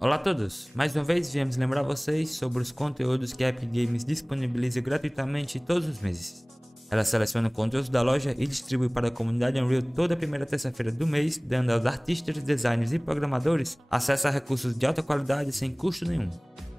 Olá a todos! Mais uma vez viemos lembrar vocês sobre os conteúdos que a Epic Games disponibiliza gratuitamente todos os meses. Ela seleciona conteúdos da loja e distribui para a comunidade Unreal toda a primeira terça-feira do mês, dando aos artistas, designers e programadores acesso a recursos de alta qualidade sem custo nenhum.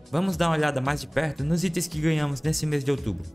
Vamos dar uma olhada mais de perto nos itens que ganhamos nesse mês de outubro.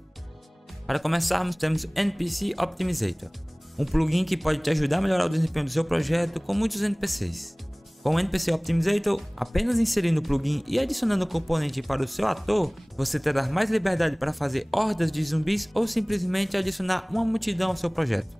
Para começarmos, temos o NPC Optimizator, um plugin que pode te ajudar a melhorar o desempenho do seu projeto com muitos NPCs. Com o NPC Optimizator, apenas inserindo o plugin e adicionando o componente para o seu ator, você terá mais liberdade para fazer hordas de zumbis ou simplesmente adicionar uma multidão ao seu projeto.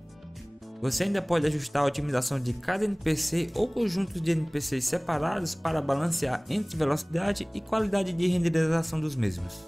Você ainda pode ajustar a otimização de cada NPC ou conjuntos de NPCs separados para balancear entre velocidade e qualidade de renderização dos mesmos.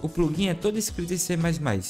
O plugin é todo escrito em C++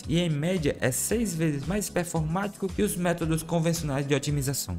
e em média é 6 vezes mais performático que os métodos convencionais de otimização.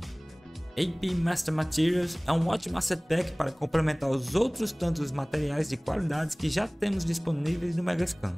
AP Master Materials é um ótimo asset pack para complementar os outros tantos materiais de qualidades que já temos disponíveis no Megascan.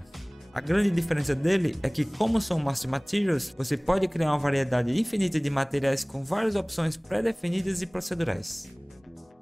A grande diferença dele é que como são Master Materials, você pode criar uma variedade infinita de materiais com várias opções pré-definidas e procedurais.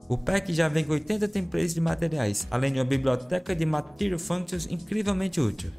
O pack já vem com 80 templates de materiais, além de uma biblioteca de Material Functions incrivelmente útil.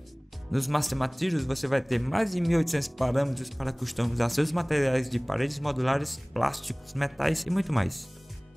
Nos Master Materials você vai ter mais de 1800 parâmetros para customizar seus materiais de paredes modulares, plásticos, metais e muito mais.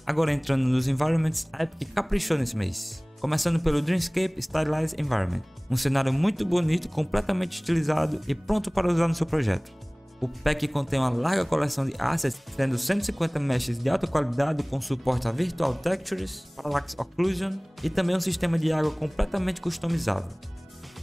Agora entrando nos Environments, a Epic caprichou nesse mês. Começando pelo Dreamscape Stylized Environment, um cenário muito bonito, completamente estilizado e pronto para usar no seu projeto. O pack contém uma larga coleção de assets, tendo 150 meshes de alta qualidade com suporte a Virtual Textures, Parallax Occlusion e também um sistema de água completamente customizável.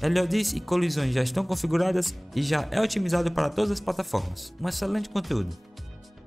LODs e colisões já estão configuradas e já é otimizado para todas as plataformas. Um excelente conteúdo.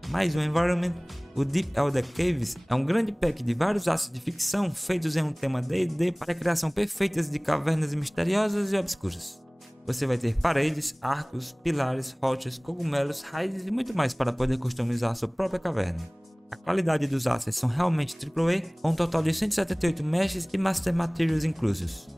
Mais um environment, o Deep Elder Caves é um grande pack de vários assets de ficção feitos em um tema D&D para a criação perfeita de cavernas misteriosas e obscuras. Você vai ter paredes, arcos, pilares, rochas, cogumelos, raízes e muito mais para poder customizar sua própria caverna. A qualidade dos assets são realmente AAA, com um total de 178 meshes e Master Materials inclusos.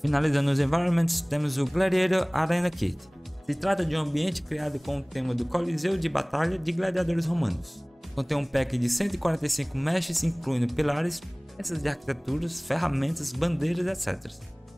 Finalizando os environments, temos o Gladiator Arena Kit. Se trata de um ambiente criado com o tema do Coliseu de Batalha de Gladiadores Romanos. Contém um pack de 145 meshes incluindo pilares, peças de arquiteturas, ferramentas, bandeiras, etc.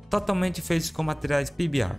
Totalmente feitos com materiais PBR.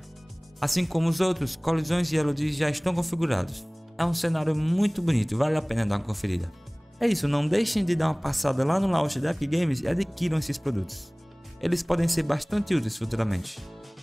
Assim como os outros, colisões e LODs já estão configurados. É um cenário muito bonito, vale a pena dar uma conferida. É isso, não deixem de dar uma passada lá no launch da Epic Games e adquiram esses produtos eles podem ser bastante úteis futuramente.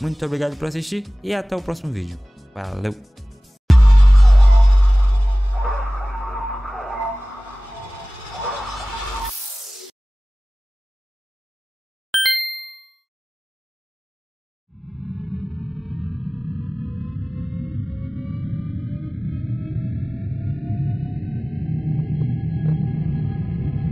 Muito obrigado por assistir e até o próximo vídeo. Valeu!